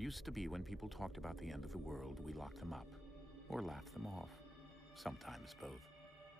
Used to be when people talked about the end of the world, we locked them up. Or laughed them off. Sometimes both.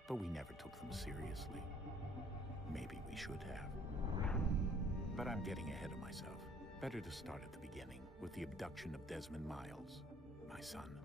But we never took them seriously. Maybe we should have. But I'm getting ahead of myself. Better to start at the beginning, with the abduction of Desmond Miles, my son.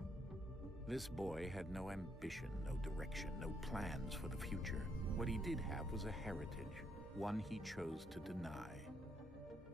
This boy had no ambition, no direction, no plans for the future. What he did have was a heritage, one he chose to deny.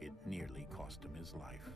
It nearly cost him his life.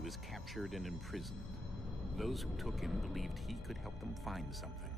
He was captured and imprisoned. Those who took him believed he could help them find something.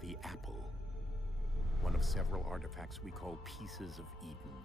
The apple. One of several artifacts we call Pieces of Eden.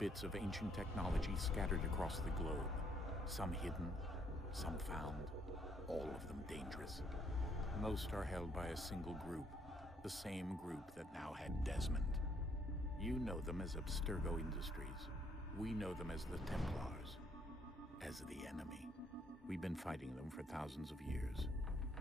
Bits of ancient technology scattered across the globe. Some hidden, some found, all of them dangerous. Most are held by a single group, the same group that now had Desmond. You know them as Abstergo Industries. We know them as the Templars, as the enemy. We've been fighting them for thousands of years.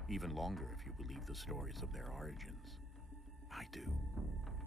Even longer if you believe the stories of their origins. I do.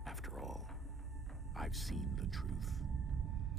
After all, I've seen the truth.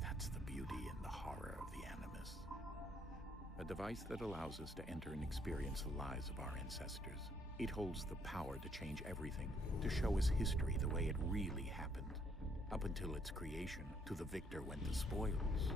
That's the beauty and the horror of the Animus. A device that allows us to enter and experience the lives of our ancestors. It holds the power to change everything, to show us history the way it really happened. Up until its creation, to the victor went the spoils,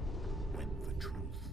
went the truth.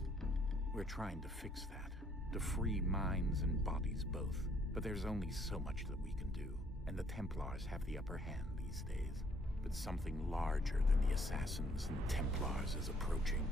We're trying to fix that, to free minds and bodies both. But there's only so much that we can do, and the Templars have the upper hand these days. But something larger than the Assassins and Templars is approaching.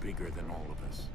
Bigger than all of us.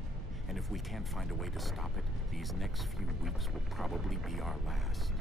And if we can't find a way to stop it, these next few weeks will probably be our last.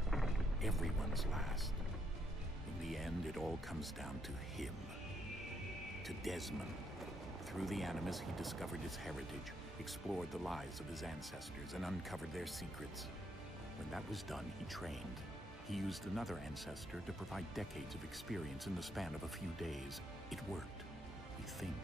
Everyone's last. In the end, it all comes down to him. To Desmond. Through the Animus, he discovered his heritage, explored the lives of his ancestors, and uncovered their secrets. When that was done, he trained. He used another ancestor to provide decades of experience in the span of a few days. It worked. We think.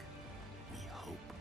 We hope.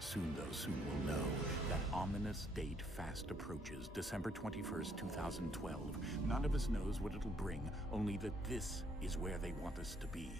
Soon, though, soon we'll know that ominous date fast approaches, December 21st, 2012. None of us knows what it'll bring, only that this is where they want us to be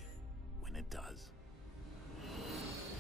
when it does.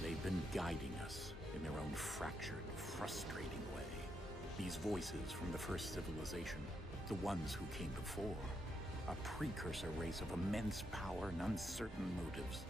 They've been guiding us in their own fractured, frustrating way. These voices from the first civilization, the ones who came before, a precursor race of immense power and uncertain motives.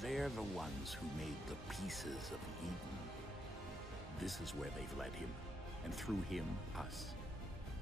They're the ones who made the pieces of Eden. This is where they've led him, and through him, us.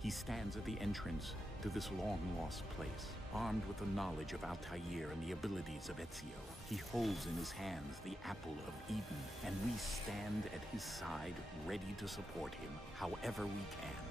He stands at the entrance to this long-lost place, armed with the knowledge of Altair and the abilities of Ezio. He holds in his hands the apple of Eden, and we stand at his side, ready to support him however we can.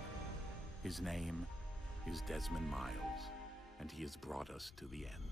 His name is Desmond Miles, and he has brought us to the end.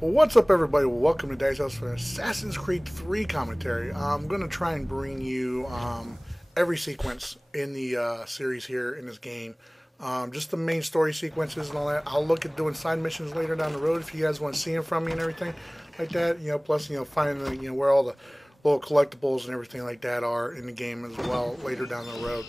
What's up, everybody? Welcome to Daddy's House for Assassin's Creed 3 commentary. I'm going to try and bring you um, every sequence in the uh, series here in this game. Um, just the main story sequences and all that. I'll look at doing side missions later down the road if you guys want to see them from me and everything like that. You know, plus you know finding the, you know where all the little collectibles and everything like that are in the game as well later down the road.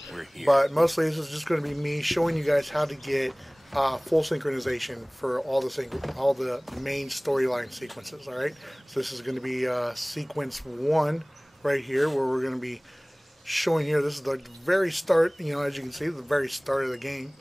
But mostly this is just going to be me showing you guys how to get uh, full synchronization for all the synch- all the main storyline sequences. All right, so this is going to be uh, sequence one right here, where we're going to be showing here. This is the very start. You know, as you can see, the very start of the game.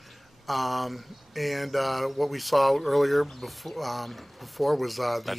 Um, and uh, what we saw earlier before um, before was uh, the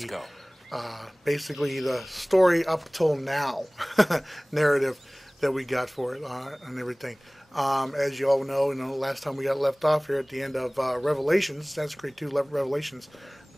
uh, basically the story up till now narrative that we got for it uh, and everything. Um, as you all know, you know, last time we got left off here at the end of uh, Revelations, Assassin's Creed 2 Le- Revelations,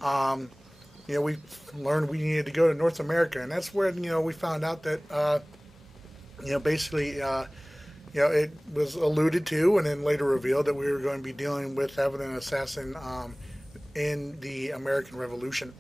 um, you know, we learned we needed to go to North America, and that's where, you know, we found out that, uh, you know, basically, uh, you know, it was alluded to and then later revealed that we were going to be dealing with having an assassin um, in the American Revolution,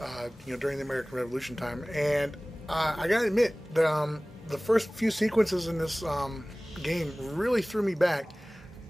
uh, you know, during the American Revolution time. And uh, I gotta admit, the, um, the first few sequences in this um, game really threw me back.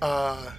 Uh,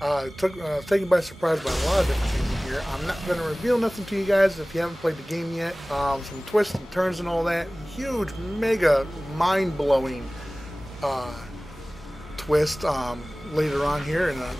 uh, took uh, taken by surprise by a lot of different things in here. I'm not going to reveal nothing to you guys if you haven't played the game yet. Um, some twists and turns and all that. Huge, mega, mind blowing uh, twist um, later on here in a,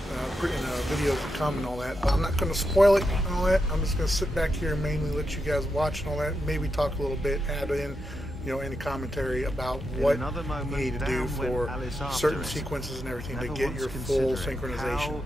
in a video to come and all that. But I'm not going to spoil it and all that. I'm just going to sit back here and mainly let you guys watch and all that. Maybe talk a little bit, add in, you know, any commentary about what you need to do for certain sequences and everything to get your full synchronization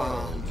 um,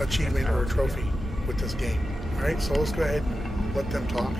achievement or trophy with this game. All right, so let's go ahead and let them talk.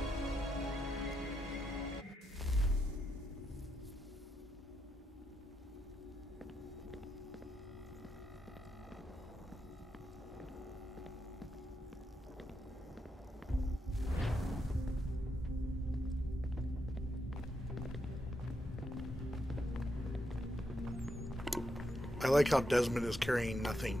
I like how Desmond is carrying nothing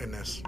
in this.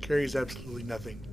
Carries absolutely nothing.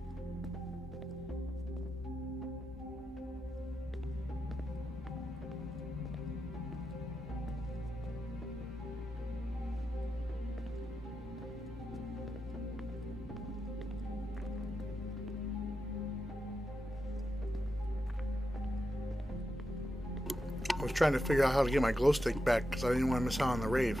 Trying to figure out how to get my glow stick back because I didn't want to miss out on the rave.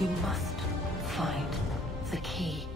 You must find the key.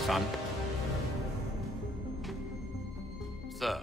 Son, Sir.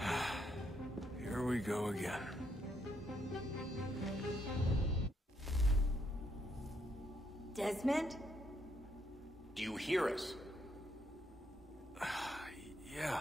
Here we go again. Desmond? do you hear us? Yeah.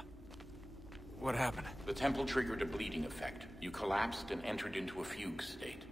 What happened? The temple triggered a bleeding effect. You collapsed and entered into a fugue state.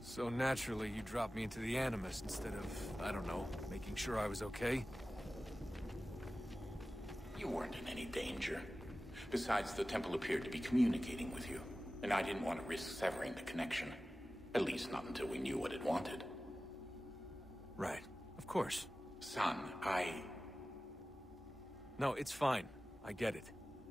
So naturally, you dropped me into the Animus instead of, I don't know, making sure I was okay? You weren't in any danger. Besides, the temple appeared to be communicating with you, and I didn't want to risk severing the connection. At least not until we knew what it wanted. Right. Of course. Son, I... No, it's fine. I get it.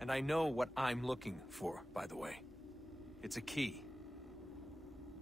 And I know what I'm looking for, by the way. It's a key.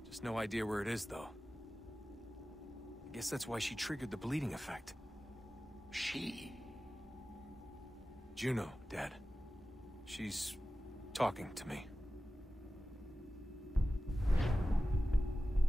Just no idea where it is, though. I guess that's why she triggered the bleeding effect. She? Juno, Dad. She's talking to me.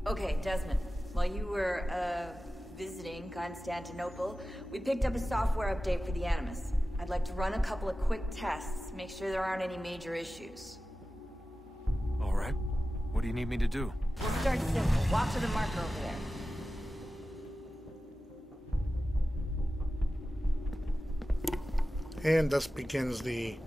Okay, Desmond. While you were, uh, visiting Constantinople, we picked up a software update for the Animus. I'd like to run a couple of quick tests, make sure there aren't any major issues. All right. What do you need me to do? We'll start simple. Walk to the marker over there. And thus begins the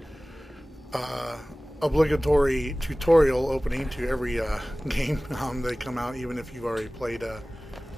uh, obligatory tutorial opening to every uh, game um, they come out, even if you've already played uh,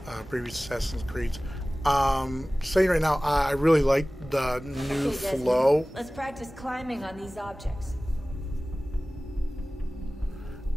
uh, previous Assassin's Creeds. Um, saying right now, I really like the new Okay, flow. Let's practice climbing on these objects.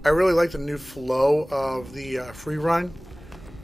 I really like the new flow of the uh, free run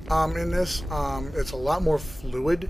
um, in this. Um, it's a lot more fluid.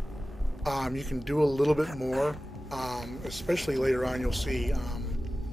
Um, you can do a little bit more, um, especially later on. You'll see um,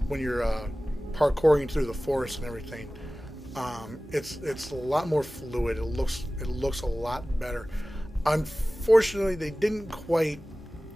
when you're uh, parkouring through the forest and everything. Um, it's it's a lot more fluid. It looks it looks a lot better. Unfortunately, they didn't quite,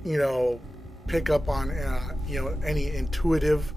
you know, pick up on uh, you know any intuitive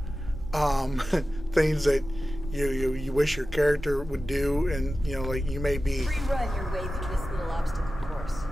um, things that you, you you wish your character would do, and you know like you may be Free run your way through this little obstacle course.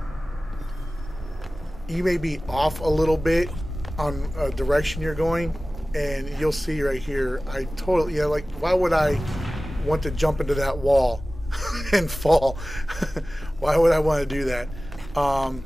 you may be off a little bit on a direction you're going, and you'll see right here. I totally yeah, like why would I want to jump into that wall and fall? why would I want to do that? Um,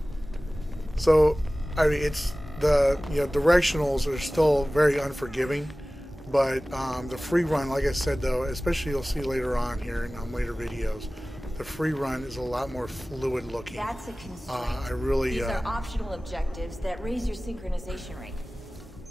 so I mean, it's the you know directionals are still very unforgiving, but um, the free run, like I said though, especially you'll see later on here in um, later videos, the free run is a lot more fluid looking. That's a constraint. Uh, I really, These uh, are optional objectives that raise your synchronization rate.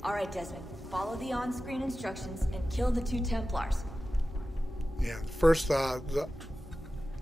All right, Desmond. Follow the on-screen instructions and kill the two Templars. Yeah, first uh, the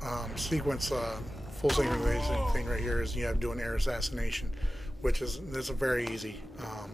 um, sequence uh, full synchronization thing right here is you have doing air assassination, which is this is a very easy um,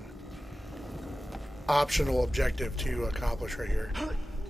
optional objective to accomplish right here.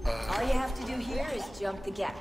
All you have to do here is jump the gap.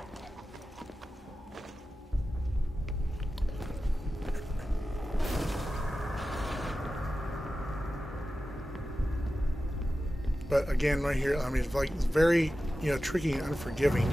But again, right here, I mean, it's like it's very you know tricky and unforgiving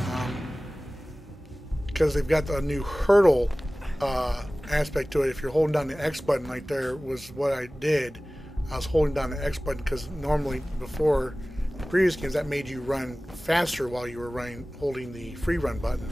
because they've got a new hurdle uh, aspect to it. If you're holding down the X button right there, was what I did. I was holding down the X button because normally before previous games that made you run faster while you were running holding the free run button.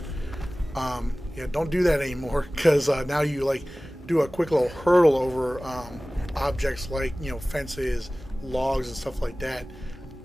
Um, yeah, don't do that anymore because uh, now you like do a quick little hurdle over um, objects like you know fences, logs, and stuff like that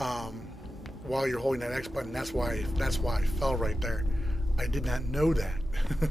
um, while you're holding that X button. That's why that's why I fell right there. I did not know that.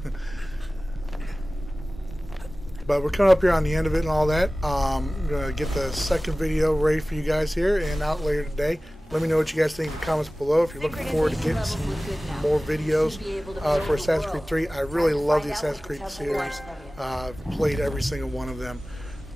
but we're coming up here on the end of it and all that. Um, I'm gonna get the second video ready for you guys here and out later today. Let me know what you guys think in the comments below. If you're looking forward to getting some more videos uh, for Assassin's Creed 3, I really love the Assassin's Creed series. Uh, I've played every single one of them.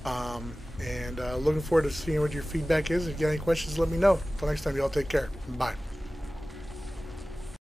Um, and uh, looking forward to seeing what your feedback is. If you got any questions, let me know. Until next time, y'all take care. Bye.